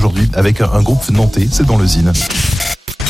aujourd'hui avec un groupe nantais, c'est dans le Zine.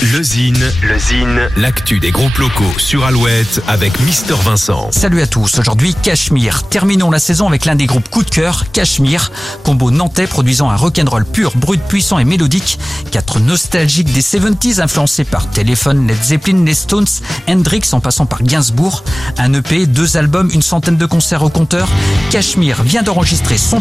Le Zine, le Zine, l'actu des groupes locaux sur Alouette avec Mister Vincent. Salut à tous, aujourd'hui Cachemire. Terminons la saison avec l'un des groupes coup de cœur, Cachemire, combo nantais produisant un rock'n'roll pur, brut, puissant et mélodique. Quatre nostalgiques des 70s influencés par Telephone, Led Zeppelin, les Stones, Hendrix en passant par Gainsbourg. Un EP, deux albums, une centaine de concerts au compteur. Cachemire vient d'enregistrer son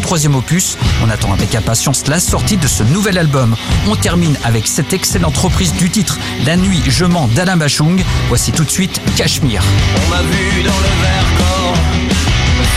troisième opus. On attend avec impatience la sortie de ce nouvel album. On termine avec cette excellente reprise du titre la nuit, je mens d'Alain Bachung. Voici tout de suite Cachemire. On m'a vu dans le verre corps,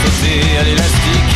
sauter à l'élastique.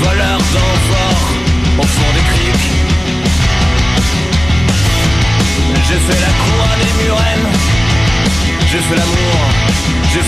Voleur d'enfort, au fond des criques.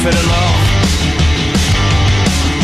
Fait le mort.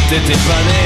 T'étais pas né.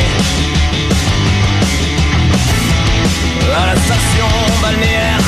À la station balnéaire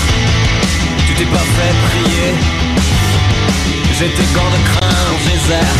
tu t'es pas fait prier. J'étais gants de crin au désert.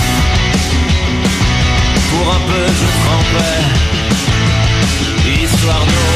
Pour un peu je trempais. Histoire d'eau.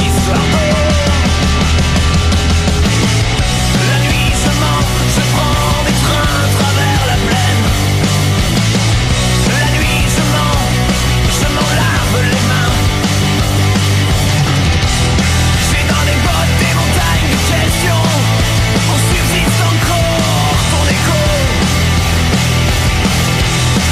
Histoire d'eau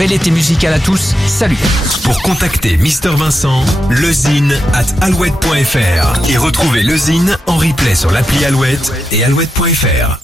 Bel été musical à tous, salut Pour contacter Mister Vincent, lezine at alouette.fr et retrouver lezine en replay sur l'appli Alouette et alouette.fr.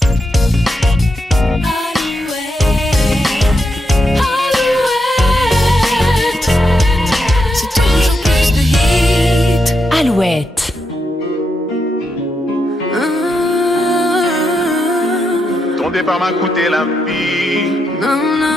C'est toujours plus de hits. Alouette. Ton départ m'a coûté la vie. Non, non.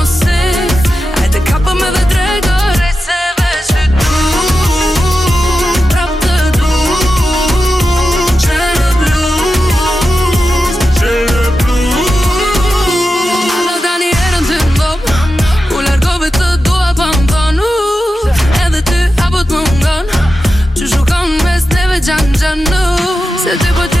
Yo llego,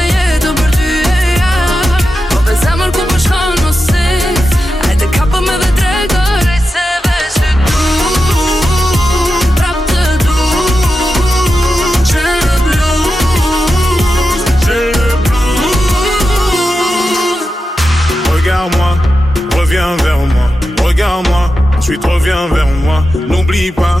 N'oublie pas,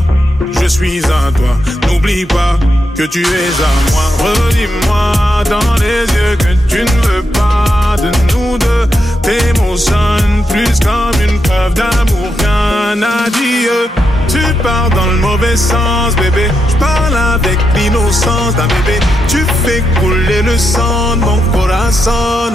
je suis à toi. N'oublie pas que tu es à moi. Redis-moi dans les yeux que tu ne veux pas de nous deux. Tes mots sonnent plus comme une preuve d'amour qu'un adieu. Tu pars dans le mauvais sens, bébé. Je parle avec l'innocence d'un bébé. Tu fais couler le sang de mon corazon.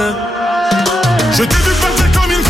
Je t'ai vu partir comme une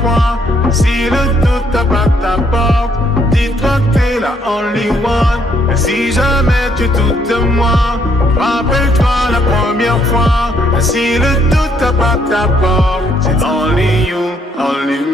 fois. Si le doute tape à ta porte, dis-toi que t'es la only one. Si jamais tu doutes de moi, rappelle-toi la première fois. Si le doute tape à ta porte, c'est only you, only me.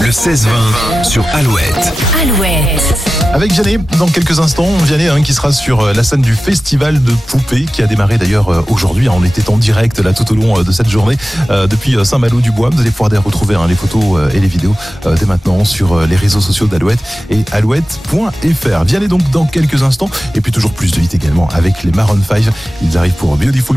Le 16-20 sur Alouette. Alouette. Avec Vianney, dans quelques instants, Vianney hein, qui sera sur euh, la scène du festival de poupées qui a démarré d'ailleurs euh, aujourd'hui. On était en direct là tout au long euh, de cette journée euh, depuis Saint-Malo-du-Bois. Vous allez pouvoir d'ailleurs retrouver hein, les photos et les vidéos euh, dès maintenant sur les réseaux sociaux d'Alouette et alouette.fr. Vianney donc dans quelques instants et puis toujours plus de hits également avec les Maroon 5. Ils arrivent pour Beautiful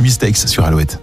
Mistakes sur Alouette.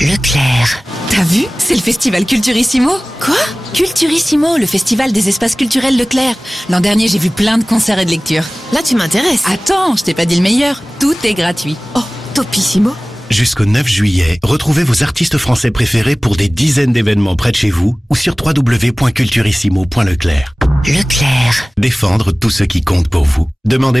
Leclerc. T'as vu? C'est le festival Culturissimo. Quoi? Culturissimo, le festival des espaces culturels Leclerc. L'an dernier, j'ai vu plein de concerts et de lectures. Là, tu m'intéresses. Attends, je t'ai pas dit le meilleur. Tout est gratuit. Oh, topissimo. Jusqu'au 9 juillet, retrouvez vos artistes français préférés pour des dizaines d'événements près de chez vous ou sur www.culturissimo.leclerc. Leclerc. Défendre tout ce qui compte pour vous. Demandez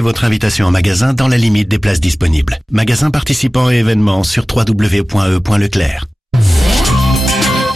votre invitation en magasin dans la limite des places disponibles. Magasin participant et événements sur www.e.leclerc.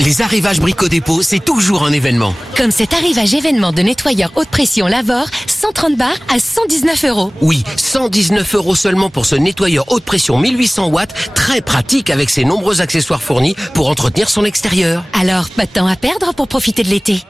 Les arrivages Brico Dépôt, c'est toujours un événement. Comme cet arrivage événement de nettoyeur haute pression Lavor, 130 bars à 119 euros. Oui, 119 euros seulement pour ce nettoyeur haute pression 1800 watts, très pratique avec ses nombreux accessoires fournis pour entretenir son extérieur. Alors, pas de temps à perdre pour profiter de l'été.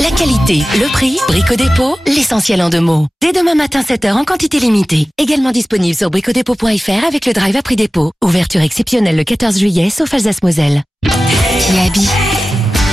La qualité, le prix, Brico Dépôt, l'essentiel en deux mots. Dès demain matin 7h en quantité limitée. Également disponible sur bricodépôt.fr avec le drive à prix dépôt. Ouverture exceptionnelle le 14 juillet sauf Alsace-Moselle. Kiabi.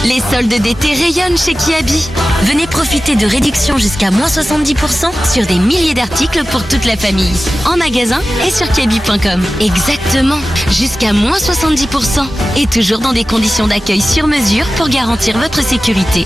Les soldes d'été rayonnent chez Kiabi. Venez profiter de réductions jusqu'à moins 70% sur des milliers d'articles pour toute la famille. En magasin et sur kiabi.com. Exactement. Jusqu'à moins 70%. Et toujours dans des conditions d'accueil sur mesure pour garantir votre sécurité.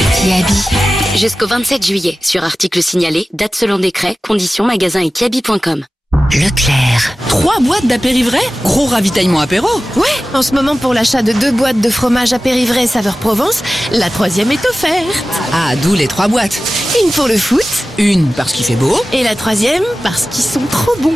Kiabi. Jusqu'au 27 juillet. Sur article signalé, date selon décret, conditions magasin et kiabi.com. Leclerc. Trois boîtes d'apérivrés Gros ravitaillement apéro. Ouais, en ce moment pour l'achat de deux boîtes de fromage apérivré saveur Provence, la troisième est offerte. Ah, d'où les trois boîtes. Une pour le foot Une parce qu'il fait beau. et la troisième parce qu'ils sont trop bons.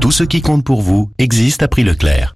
Tout ce qui compte pour vous existe à prix Leclerc.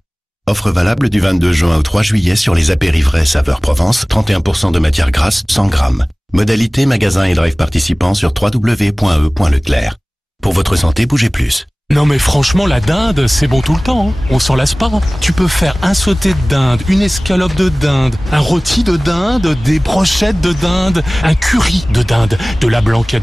Offre valable du 22 juin au 3 juillet sur les apérivrés saveur Provence, 31% de matière grasse, 100 grammes. Modalité magasin et drive participants sur www.e.leclerc. Pour votre santé, bougez plus. Non mais franchement la dinde c'est bon tout le temps, hein. on s'en lasse pas. Tu peux faire un sauté de dinde, une escalope de dinde, un rôti de dinde, des brochettes de dinde, un curry de dinde, de la blanquette